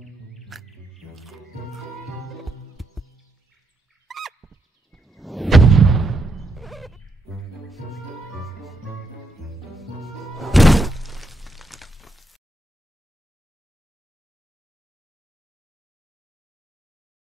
Mm-hmm.